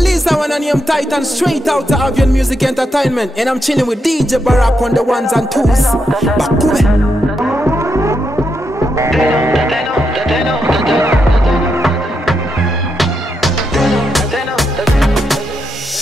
release that one on name Titan straight out of Avian Music Entertainment. And I'm chilling with DJ Barak on the ones and twos. Bakube.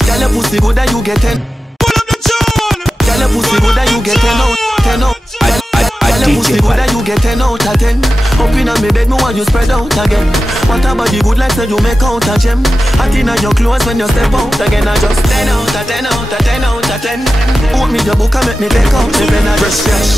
Girl, your pussy good and you get ten. Pull up the tune. Girl, your pussy good and you get ten out, ten out. Girl, your pussy DJ good and you get ten out of ten. Up inna me bed, me want you spread out again. What about the good like say you make out a gem? Hot inna your clothes when you step out again. I just ten out of ten out of ten out of ten. Want me the book and make me take out the pen. I just cash.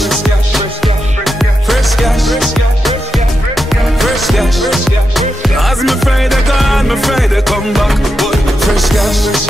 Fresh cash. Fresh cash. As me Friday gone, me Friday come back. Fresh cash.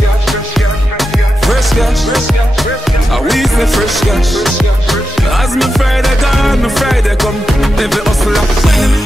Fresh cash. I we say fresh cash. As me Friday gone, me Friday come. Every hustler.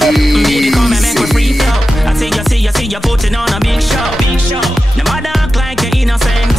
Baby, come and make me free flow. I see you, see you, see you putting on a big show. Big show. No matter act like you're innocent,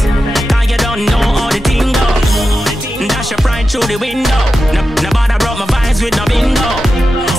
cause you don't know how the thing go. Dash your pride through the window. No, no bother brought my vibes with no bingo.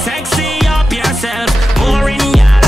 Sexy up yourself, more in ya.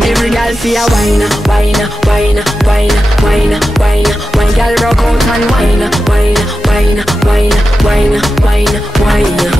Every girl see a wine, wine, wine, wine, wine, wine, wine. Girl rock out and wine, wine, wine, wine, wine, wine, wine.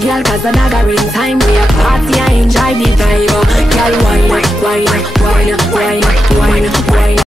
Girl 'cause the nagger in time. We a party, I enjoy the vibe. Girl wine, wine, wine, wine, wine, wine.